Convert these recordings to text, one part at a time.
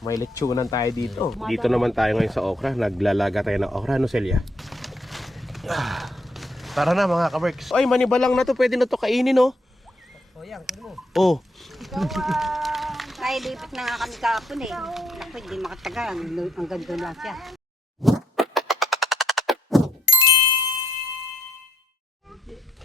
May lechonan tayo dito. Dito naman tayo ngayon sa okra. Naglalaga tayo ng okra, no Celia? Ah, Tara na mga kaberks. Ay, manibalang na to. Pwede na to kainin, no? O yan, kunin mo. Oh, Ay, lipat na nga kami kahapon eh. Naku, hindi makatagal. Ang, ang ganda lang siya.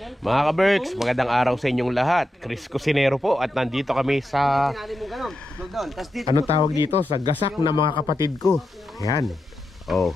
Mga kaberks, magandang araw sa inyong lahat. Chris Cusinero po at nandito kami sa ano tawag dito? Sa gasak na mga kapatid ko. Ayan. Oh.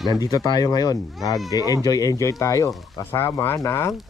Nandito tayo ngayon. Nag-enjoy-enjoy tayo. Kasama ng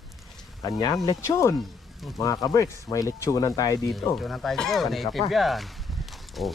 kanyang lechon. Mga kaberks, may lechonan tayo dito. Ito na tayo dito. Native pa? yan. Oh.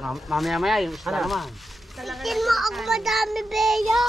Mam- Mamaya-maya yung isda naman. Tingin mo ako madami, Bea!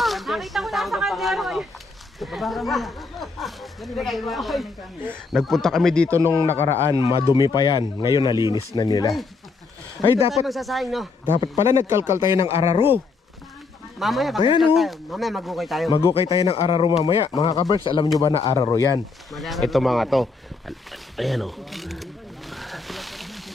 Nagpunta kami dito nung nakaraan, madumi pa yan. Ngayon nalinis na nila. Ay, Dapat dapat magsasayang, no? dapat pala nagkalkal tayo ng araro. Mamaya, bakit Ayan, oh. tayo? Mamaya magukay tayo. Magukay tayo ng araro mamaya. Mga kaberks, alam nyo ba na araro yan? Ito mga to. Ayan o.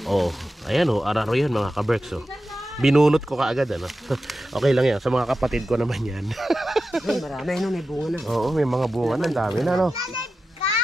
Oh. ayan o, araro yan mga kaberks oh. Binunot ko kaagad ano. okay lang yan, sa mga kapatid ko naman yan. Ay, marami, no? May bunga na. Oo, may mga bunga na, ang dami na no.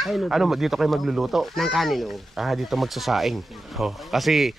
Ay, no? Ano, dito kayo magluluto? Ng kanin, oh. Ah, dito magsasaing. Oh, kasi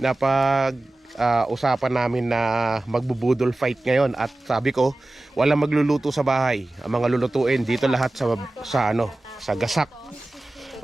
napag ah, usapan namin na magbubudol fight ngayon at sabi ko, walang magluluto sa bahay. Ang mga lulutuin dito lahat sa sa ano, sa gasak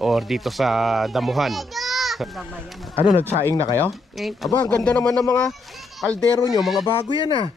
or dito sa damuhan. ano, nagsaing na kayo? Aba, ang ganda naman ng mga kaldero nyo, mga bago yan ah.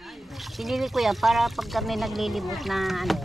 Pinili ko yan para pag kami naglilibot na ano,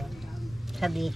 sabi.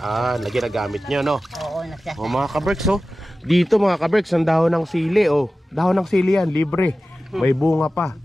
Ah, na ginagamit nyo, no? Oo, nagsasaya. O mga kaberks, oh. Dito mga kaberks, ang dahon ng sili, oh. Dahon ng sili yan, libre. May bunga pa.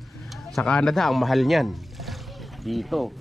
Sa Canada, ang mahal niyan. Dito.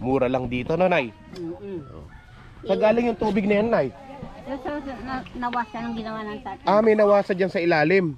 Mura lang dito, no, Nay? Mm-mm. Sa galing yung tubig na yan, Nay? So, so, na, nawasan ang ginawa ng tatay. Ah, may nawasa dyan sa ilalim.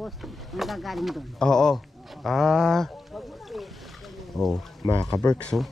Tapos, ang gagaling doon. Oo. Ah. Oh, mga kaberks, oh.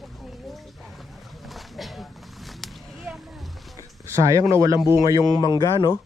Sayang na walang bunga yung mangga, no?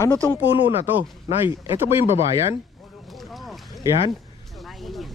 Ano tong puno na to? Nay, ito ba yung babayan? Ayan?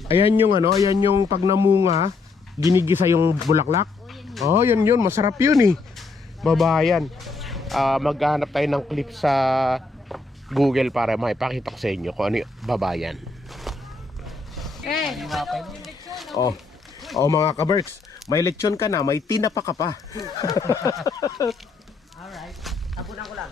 Ayan yung ano, ayan yung pag namunga, ginigisa yung bulaklak. Oh, yan yun, masarap yun eh. Babayan. Ah, maghanap tayo ng clip sa Google para maipakita ko sa inyo kung ano yung babayan. Oh, oh mga kaberks, may lechon ka na, may tinapa ka pa. Tapunan ko lang.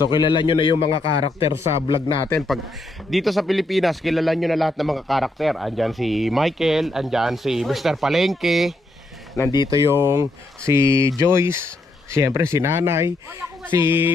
So kilala nyo na yung mga karakter sa vlog natin. Pag dito sa Pilipinas, kilala nyo na lahat ng mga karakter. Andyan si Michael, andyan si Mr. Palengke, nandito yung si Joyce, siyempre si Nanay, si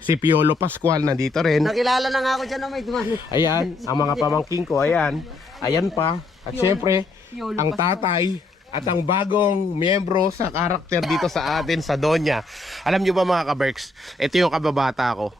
si Piolo Pascual nandito rin. Nakilala na nga ako dyan, no? May duman. Ayan, ang mga pamangking ko, ayan. Ayan pa. At siyempre, ang tatay at ang bagong miyembro sa karakter dito sa atin sa Donya. Alam nyo ba mga kaberks, ito yung kababata ko.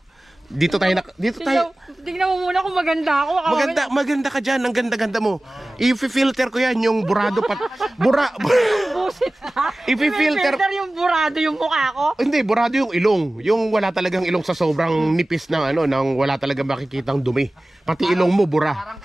Dito tayo, nak- dito tayo, Tingnan mo muna kung maganda ako. Baka maganda, maganda ka dyan, ang ganda-ganda mo. I-filter ko yan, yung burado pat, bura, Busit ha? I-filter- Filter yung burado yung mukha ko. hindi, burado yung ilong. Yung wala talagang ilong sa sobrang nipis ng ano, nang wala talagang makikitang dumi. Pati ilong mo, bura.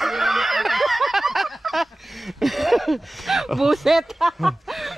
Busit.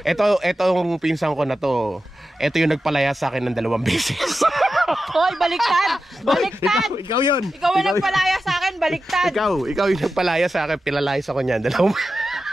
Ito, etong pinsan ko na to, ito yung nagpalaya sa akin ng dalawang beses. Hoy, baliktad. Baliktad. ikaw, ikaw yun. Ikaw ang nagpalaya sa akin, baliktad. Ikaw, ikaw yung nagpalaya sa akin, pinalayas ako niyan. Dalawang...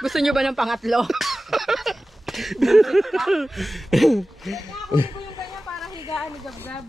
Gusto nyo ba ng pangatlo? para higaan ni Gabgab.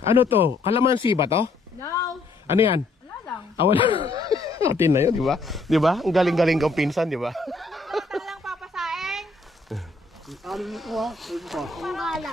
ano to? Kalamansi ba to? No. Ano yan? Wala lang. Ah, wala. Atin na yun, di ba? Di ba? Ang galing-galing kong pinsan, di ba?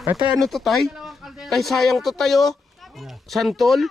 Ay, tay, ano to, tay? Tay, sayang to, tayo. Santol?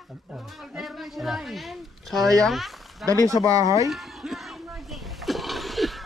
Sayang. Dalhin sa bahay.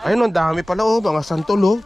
Ayun, ang dami pala, oh. Mga santol, oh.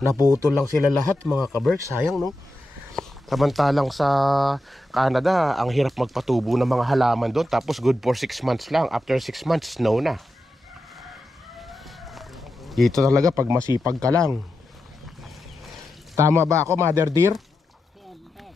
Naputol lang sila lahat, mga kaberk. Sayang, no? Samantalang sa Canada, ang hirap magpatubo ng mga halaman doon. Tapos good for 6 months lang. After 6 months, snow na. Dito talaga, pag masipag ka lang. Tama ba ako, Mother Dear?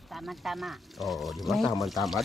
Tama-tama. Oo, di ba? Tama-tama.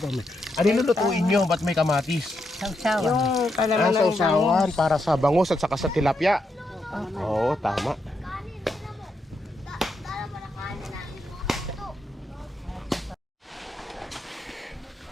Ano yung lulutuin nyo? Ba't may kamatis? Sausawan. Yung Ah, kalaman sa ng usawan para sa bangus at saka sa tilapia. Oo, tama.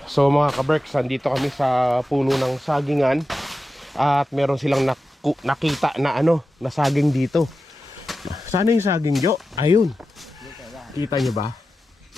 So mga kaberks, nandito kami sa puno ng sagingan at meron silang naku- nakita na ano, na saging dito. Sana yung saging, Jo? Ayun. Kita nyo ba?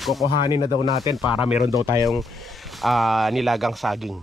Kukuhanin na daw natin para meron daw tayong ah, nilagang saging.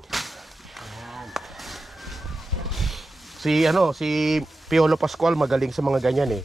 Si ano, si Piolo Pascual magaling sa mga ganyan eh.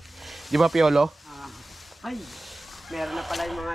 Di ba Piolo? Ay, meron na pala yung mga...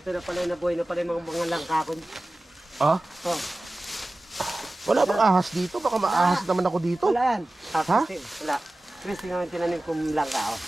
Ito na pala yung nabuhay na pala yung mga, mga langka ko. Ah? Oh, Wala bang ahas dito? Baka maahas naman ako dito. wala yan. Ha? Wala. Chris, tingnan mo tinanim kong langka, oh.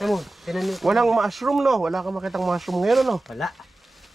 Tingnan mo, tinanim ko. Walang mushroom no? Wala kang makitang mushroom ngayon no? Wala.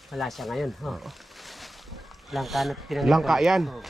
Wala siya ngayon. Oh. Langka na tinanim Langka ko. yan. Oh.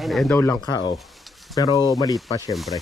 Ayun, Ayan daw lang ka oh. Pero maliit pa syempre.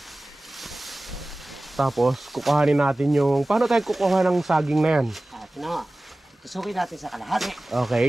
Tapos, kukuhanin natin yung... Paano tayo kukuha ng saging na yan? Ah, tingnan mo. Tusukin natin sa kalahati. Okay.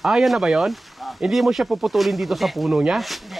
Ah, yan na ba yon? Hindi mo siya puputulin dito sa puno niya? Hindi.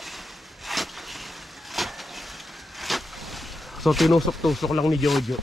So tinusok-tusok lang ni Jojo.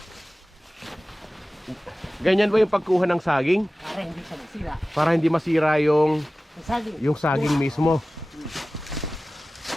Ganyan ba yung pagkuha ng saging? Para hindi siya masira. Para hindi masira yung Ang saging. yung saging mismo.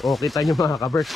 O kita nyo mga kabers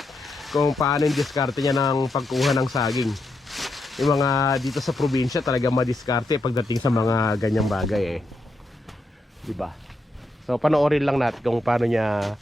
kung paano yung diskarte niya ng pagkuha ng saging. Yung mga dito sa probinsya talaga madiskarte pagdating sa mga ganyang bagay eh. Di ba? So panoorin lang natin kung paano niya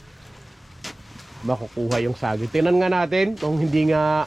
makukuha yung saging. Tingnan nga natin kung hindi nga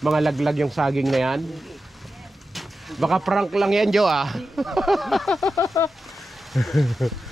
mga laglag yung saging na yan. Baka prank lang yan, Jo ah.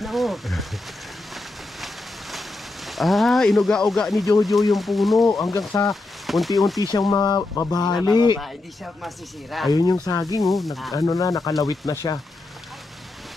Naku. Ah, inuga-uga ni Jojo yung puno hanggang sa unti-unti siyang ma- mabali. Mababa, Hindi siya masisira. Ayun yung saging oh, nag, ano na, nakalawit na siya.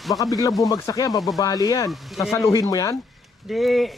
Baka biglang bumagsak yan, mababali yan. Sasaluhin mo yan? Hindi.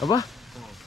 Aba?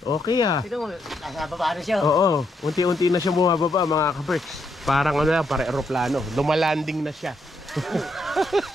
Okay ah. Tingnan mo, nasa baba na siya. Oo, unti-unti na siya bumababa mga kaperks. Parang ano lang, para eroplano. Lumalanding na siya.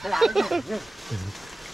Malapit na.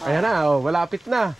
Ayan na, oh, malapit na.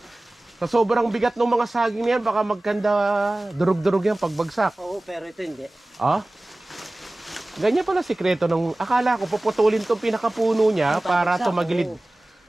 Sa sobrang bigat ng mga saging na yan, baka magkanda durug-durug yan pagbagsak. Oo, pero ito hindi. Ah? Ganyan pala sikreto ng akala ko puputulin tong pinakapuno niya para Babagsak, tumagilid. oo.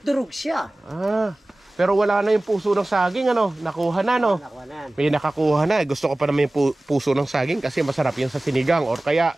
Durog siya. Ah. Pero wala na yung puso ng saging ano, nakuha na no. Nakuha na. May nakakuha na. Gusto ko pa naman yung pu- puso ng saging kasi masarap yan sa sinigang or kaya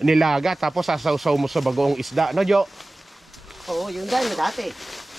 nilaga tapos sasawsaw mo sa bagoong isda. No, Jo? Oo, yun dahil na dati.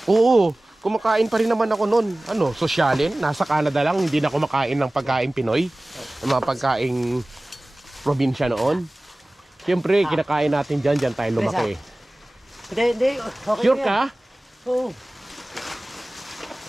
Oo. Kumakain pa rin naman ako noon. Ano, sosyalin. Nasa Canada lang, hindi na kumakain ng pagkain Pinoy. Ng mga pagkain probinsya noon. Siyempre, kinakain natin dyan, dyan tayo lumaki. Hindi, hindi. Okay Sure na yan. ka? Oo.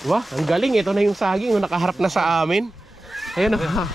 Wah, ang galing. Ito na yung saging. Nakaharap na sa amin. Ayun na.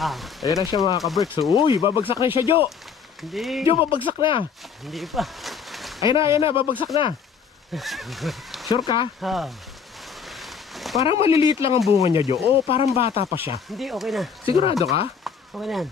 Ah, Ayun na siya mga kaberks. So, uy, babagsak na siya, Jo. hindi. Jo, babagsak na. Hindi pa. Ayun na, ayun na, babagsak na. Sure ka? Ha. Parang maliliit lang ang bunga niya, Jo. O, parang bata pa siya. Hindi, okay na. Sigurado ka? Okay na.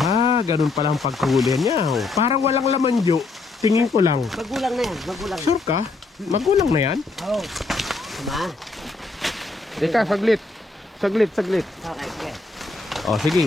Ah, ganun pala ang pagkuhulihan niya. Oh. Parang walang laman, Jo. Tingin ko lang. Magulang na yan. Magulang. Sure ka? Magulang na yan? Oo. Tama. Teka, saglit. Saglit, saglit. Okay, sige. O, sige.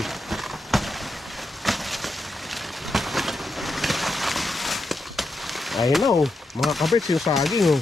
Ayun na, oh. Mga kabets, yung saging, oh.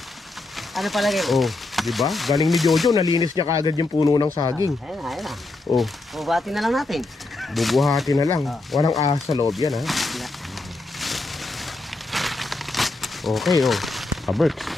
Ano palagi? Oh, di ba? Galing ni Jojo, nalinis niya kaagad yung puno ng saging. Ayun na, ayun na. Oh, Bubati na lang natin. bubuhati na lang. Walang ahas sa loob yan, ha? Okay, oh. Kaberks.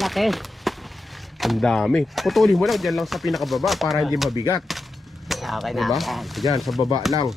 Laki. Ang dami. Putulin mo lang dyan lang sa pinakababa para hindi mabigat. Okay na. Diba? Yan. Diyan, sa baba lang.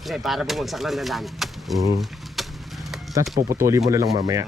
Okay, para bumagsak lang na lang. Mhm. Tapos puputulin mo na lang mamaya.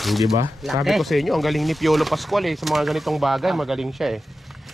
Hindi ba? Laki. Sabi ko sa inyo, ang galing ni Piolo Pascual eh. Sa mga ganitong bagay, magaling siya eh.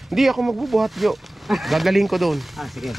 Hindi ako magbubuhat, Jo. Gagaling ko doon. Ah, sige.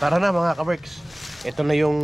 Tara na mga kaberks. Ito na yung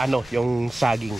ano, yung saging.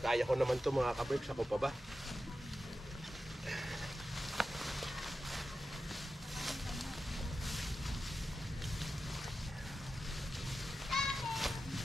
Kaya ko naman to mga kaberks. Ako pa ba?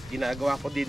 Ginagawa ko din.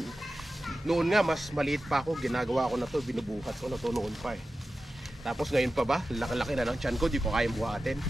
Noon nga, mas maliit pa ako. Ginagawa ko na to. Binubuhat ko na to noon pa eh. Tapos ngayon pa ba? Laki-laki na ng tiyan ko. Di ko kayang buhatin.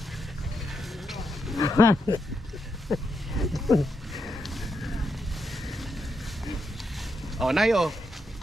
Oh, Nay, oh.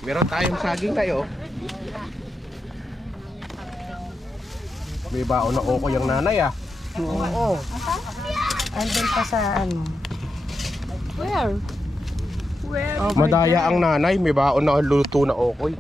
Meron tayong saging tayo. May baon na oko yung nanay ah. Oo. Andun pa sa ano. Where? Where? Madaya ang nanay, may baon na luto na okoy.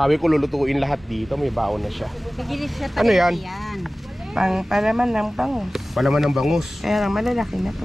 Sabi ko lulutuin lahat dito, may baon na siya. Pigilis sa Ano yan? yan. Pang palaman ng bangus. Palaman ng bangus. Kaya lang malalaki na to.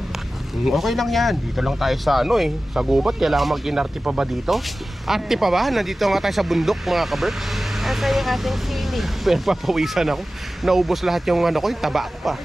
Mm, Okay lang yan. Dito lang tayo sa ano eh. Sa gubat, kailangan mag-inarte pa ba dito? Arte pa ba? Nandito nga tayo sa bundok mga kaberk. Asa yung ating sili? Pero papawisan ako. Naubos lahat yung ano ko, yung taba ko pa.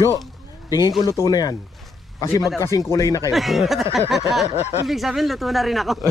Jo, tingin ko luto na yan. Kasi Di ba daw? magkasing kulay na kayo. Ibig sabihin, luto na rin ako.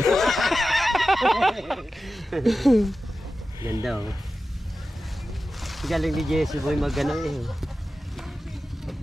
Ganda oh. Galing ni Jesse Boy magano eh.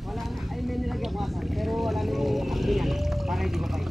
Wala na, ay may nilagyan ko asal, pero wala na yung aktingan para hindi mapay.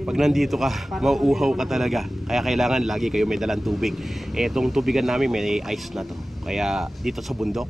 Pag nandito ka, mauuhaw ka talaga. Kaya kailangan lagi kayo may dalang tubig. Etong tubigan namin may ice na to. Kaya dito sa bundok.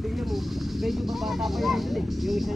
Tingnan mo, medyo babata pa yung isa eh. Yung isa.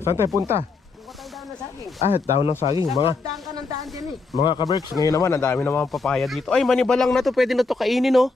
Saan tayo punta? Kung tayo daw na saging. Ah, daon ng saging. Mga, Daan ka ng daan dyan eh. mga kaberks, ngayon naman, ang dami naman papaya dito. Ay, manibalang na to. Pwede na to kainin, oh.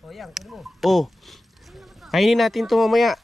O yan, kunin mo. Oh. Kainin natin to mamaya.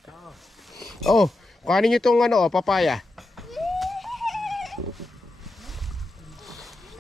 Oh, kuhanin nyo tong ano, oh, papaya.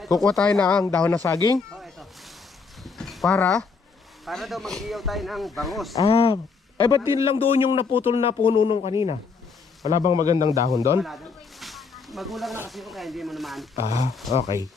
Kukuha tayo na ang dahon ng saging. Oh. Para? Para daw mag-iyaw tayo ng bangus. Ah, ay ba't din lang doon yung naputol na puno nung kanina? Wala bang magandang dahon doon? Wala. Magulang na kasi ko kaya hindi mo naman. Ah, okay.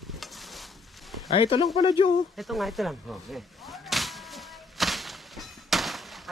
Ay, ito lang pala, Joe. Ito nga, ito lang. Okay.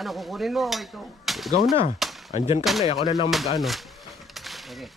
Ano, kukunin mo o ito? Ikaw na. Andyan ka na, eh. ako na lang mag-ano. Okay.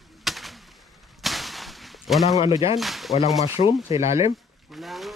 Walang ano dyan? Walang mushroom sa ilalim? Wala nga eh.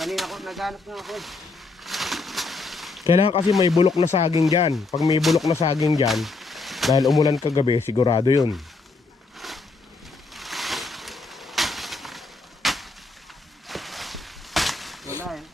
Kanina ko, naghanap nga ako eh. Kailangan kasi may bulok na saging dyan. Pag may bulok na saging dyan, dahil umulan kagabi, sigurado yun. Wala eh.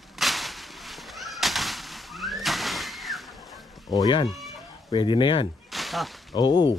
O yan. Pwede na yan. Ah, Oo.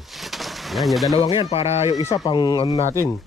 Yan, yung dalawang yan para yung isa pang ano natin.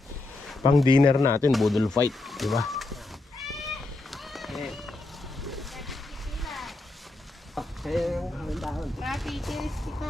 Pang dinner natin, budol fight. Di ba? eh. Ah, kaya yung ang dahon. Matitiris kita.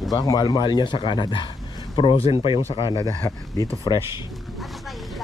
Di ba? Mahal-mahal niya sa Canada. Frozen pa yung sa Canada. Dito fresh.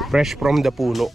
Fresh from the puno.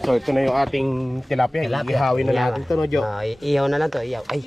So ito na yung ating tilapia. Ihawin na natin ito, no, Jo? Ah, i- iyaw na lang to, iyaw. Ay.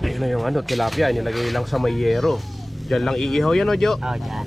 Ayun na yung ano, tilapia. Nilagay lang sa mayero. Diyan lang iihaw yan, no, Jo? Oh, dyan.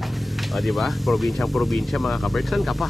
O, di ba? Probinsyang probinsya, mga kaberksan ka pa.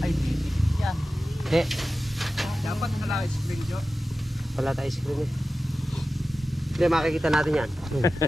Ay, baby. Yan. Hindi. Dapat wala screen, Jo. Wala tayo screen eh. Hindi, makikita natin yan.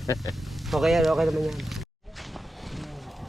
okay yan, okay naman yan.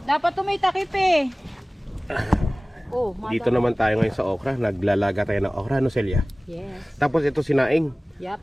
Dapat to may takip eh. Oh. Dito naman tayo ngayon sa okra. Naglalaga tayo ng okra, no, Celia? Yes. Tapos ito sinaing. Yep.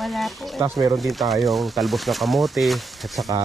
Wala po. Tapos meron din tayong talbos ng kamote at saka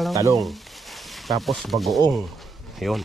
talong. Talong. Tapos bagoong. Ayun.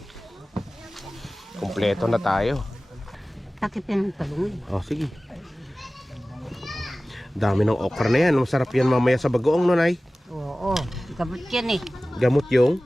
Kompleto na tayo. Takip yan ng talong. O, sige. Dami ng okra na yan. Masarap yan mamaya sa bagoong, no, Nay? Oo. Gamot yan eh. Gamot yung...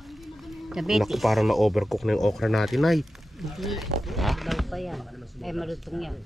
Diabetes. Naku, parang na-overcook na yung okra natin, Nay. Hindi. Daw pa yan. Ay, malutong yan.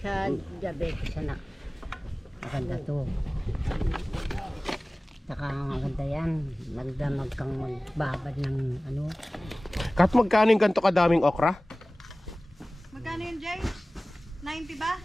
Sa diabetes, anak. Maganda to. Saka maganda yan. Maganda magkang magbabad ng ano. Kat magkano yung ganito kadaming okra? Magkano yun, James? 90 ba?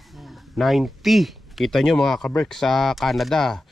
90. Kita nyo mga kaberk sa Canada.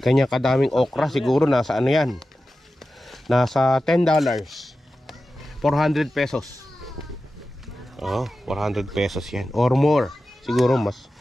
Ganyan kadaming okra. Siguro nasa ano yan? Nasa $10. 400 pesos. Oh, 400 pesos yan. Or more. Siguro mas.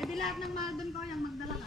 Eh di lahat ng mahal doon ko yung magdala ka.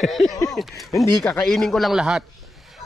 Hindi, kakainin ko lang lahat.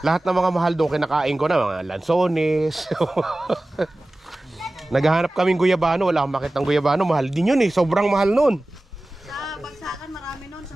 Lahat ng mga mahal doon kinakain ko na. Mga lansones. Naghahanap kaming guyabano. Wala akong makitang guyabano. Mahal din yun eh. Sobrang mahal nun. Sa bagsakan marami noon. Sa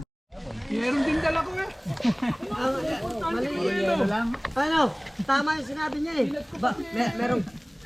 Ano? Tama yung sinabi niya eh. Ba, mer meron,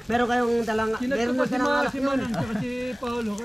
meron kayong dalang, meron na ka ng alak yun.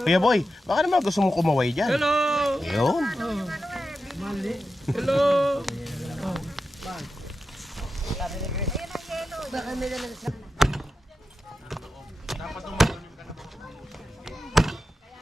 Kuya boy, baka naman gusto mo kumaway dyan. Hello! Yun.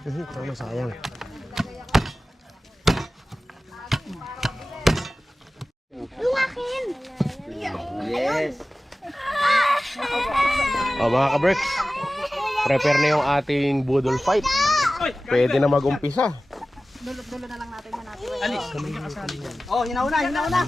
Tama, sayang. Yes. O mga ka-Berks, prepare na yung ating budol fight. Pwede na mag-umpisa. dulo-dulo na lang natin yan natin. Oh, hinauna, hinauna.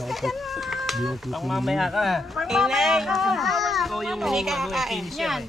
Yan.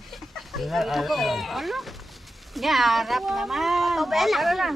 Yarap naman. Tobela. Ano lang.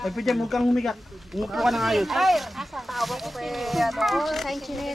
Ay, pwede mo kang humigak. Umupo ka ng ayos.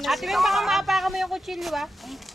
Ate, may baka maapaka mo yung kutsilyo ah.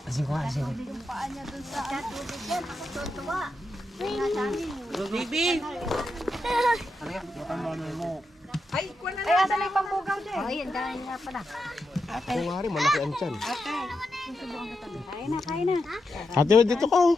Asin ko, asin ko. Ay, asa na yung pambugaw dyan? Ay, ang dahil nga pala. Kung nga rin, malaki ang tiyan. Kain na, kain na. Ate, dito ka oh.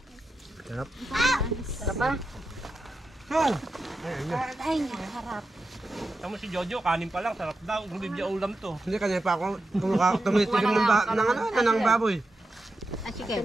Ay, harap. Tama si Jojo, kanin pa lang, sarap daw. Kung bibya ulam to. Hindi, kanya pa ako tumaka, tumitikim ng, ba, ng, ano, ng baboy. Ah, sige.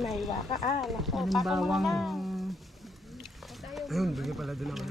Ayun, bigyan pala din ako.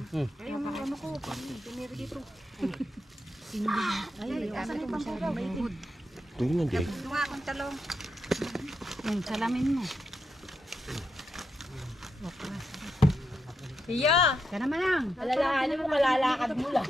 Ay, asa na yung pambugaw? Tingnan nga, Jay. Tunga akong talong. Yung salamin mo. Iya. Ka naman lang. Alalahanin mo, malalakad mo lang.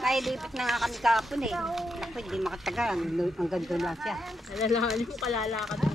Kaya lipit na nga kami kahapon eh. Naku, hindi makatagal. Ang, ganda lang siya. Alalahanin mo, kalalakad mo.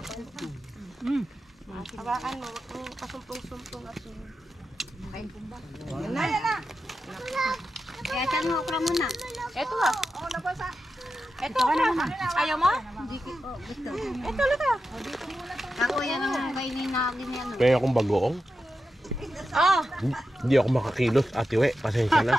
Hawakan mo, huwag mong kasumpong-sumpong at Yan na. Kaya saan mo okra muna? Eto ah. Oo, nabasa. Eto, okra. Ayaw mo? Eto, lata. Ako yan ang kainin na ganyan. Kaya akong bagoong. Ah. Hindi ako makakilos, ate we. Pasensya na.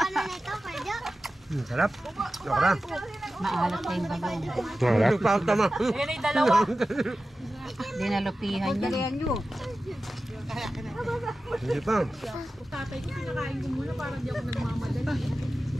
Hmm, sarap. Okra. Maalat na yung bagong. Wala. Nagpakot tama. Yan ay dalawa. Dinalupihan niya. Hindi pa.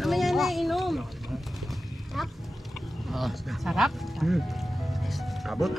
Mamaya na inom. Sarap. Abot.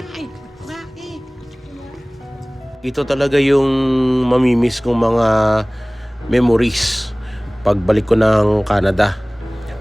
Ito talaga yung mamimiss kong mga memories pagbalik ko ng Canada.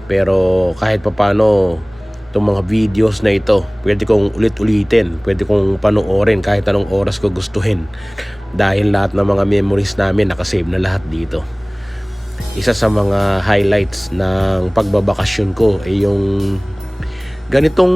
Pero kahit papano itong mga videos na ito, pwede kong ulit-ulitin, pwede kong panoorin kahit anong oras ko gustuhin. Dahil lahat ng mga memories namin nakasave na lahat dito. Isa sa mga highlights ng pagbabakasyon ko ay yung ganitong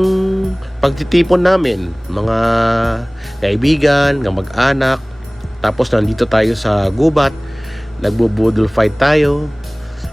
pagtitipon namin mga kaibigan, mag-anak tapos nandito tayo sa gubat nagbubudol fight tayo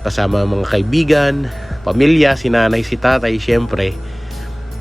kasama mga kaibigan pamilya, si nanay, si tatay syempre.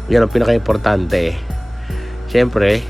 Yun ang pinaka-importante. Syempre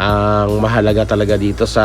ang mahalaga talaga dito sa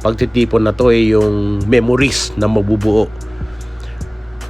pagtitipon na to ay yung memories na mabubuo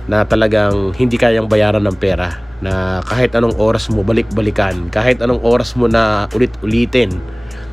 na talagang hindi kayang bayaran ng pera na kahit anong oras mo balik-balikan kahit anong oras mo na ulit-ulitin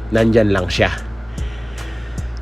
nandyan lang siya.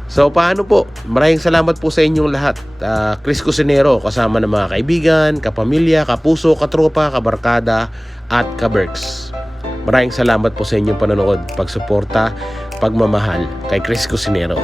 So paano po? Maraming salamat po sa inyong lahat. Ah, Chris Cusinero kasama ng mga kaibigan kapamilya, kapuso, katropa, kabarkada at kaberks. Maraming salamat po sa inyong panonood pagsuporta, pagmamahal kay Chris Cusinero.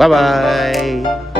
Bye bye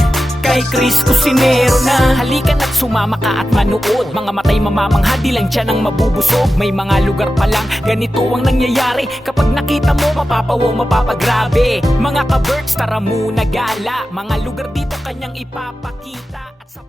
Kay Chris Cusinero na. Halika na't sumama ka at manood. Mga matay mamamangha di lang dyan ang mabubusog. May mga lugar pa lang ganito ang nangyayari. Kapag nakita mo mapapawaw mapapagrabe. Mga ka-birds tara muna gala. Mga lugar dito kanyang ipapakita. At sa